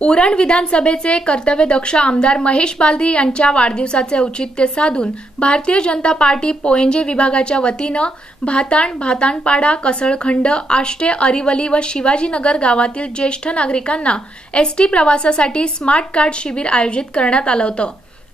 उरण विधानसभेचे कर्तव्यदक्ष आमदार महेश बालदी यांच्या वाढदिवसाचे औचित्य साधून भारतीय जनता पार्टी पोएंजे विभागाच्या वतीनं भाताण भाताणपाडा कसळखंड आष्टे अरिवली व शिवाजीनगर गावातील ज्येष्ठ नागरिकांना एसटी प्रवासासाठी स्मार्ट कार्ड शिबिर आयोजित करण्यात आलं होतं.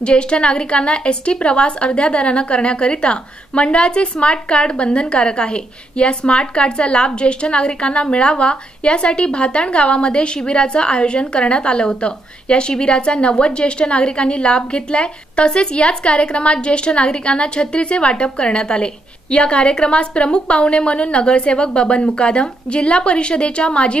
ज्येष्ठ नागरिकांना एसटी प्रवास अर्ध्या दरानं करण्याकरिता मंडळाचे स्मार्ट कार्ड बंधनकारक आहे. या स्मार्ट कार्डचा लाभ ज्येष्ठ नागरिकांना मिळावा यासाठी भाताण गावामध्ये शिबिराचं आयोजन करण्यात आलं होतं. या शिबिराचा नव्वद ज्येष्ठ नागरिकांनी लाभ घेतलाय तसेच याच कार्यक्रमात ज्येष्ठ नागरिकांना छत्रीचे वाटप करण्यात आले. या कार्यक्रमास प्रमुख पाहुणे म्हणून नगरसेवक बबन मुकादम जिल्हा परिषदेच्या माजी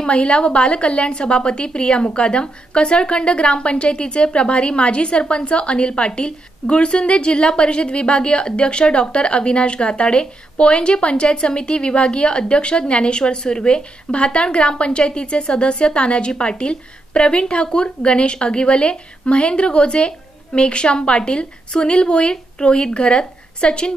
महिला व बालकल्याण सभापती प्रिया मुकादम कसळखंड ग्रामपंचायतीचे प्रभारी माजी सरपंच अनिल पाटील गुळसुंदे जिल्हा परिषद विभागीय अध्यक्ष डॉक्टर अविनाश गाताडे पोयंजे पंचायत समिती विभागीय अध्यक्ष ज्ञानेश्वर सुर्वे भाताण ग्रामपंचायतीचे सदस्य तानाजी पाटील प्रवीण ठाकूर गणेश अगिवले महेंद्र गोजे मेघश्याम पाटील सुनील भोईर रोहित घरत सचिन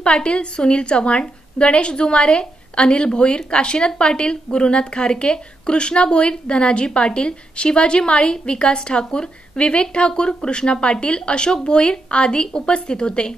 पाटील सुनील चव्हाण गणेश जुमारे अनिल भोईर काशीनाथ पाटील गुरुनाथ खारके कृष्णा भोईर धनाजी पाटील शिवाजी माळी विकास ठाकूर विवेक ठाकूर कृष्णा पाटील अशोक भोईर आदी उपस्थित होते.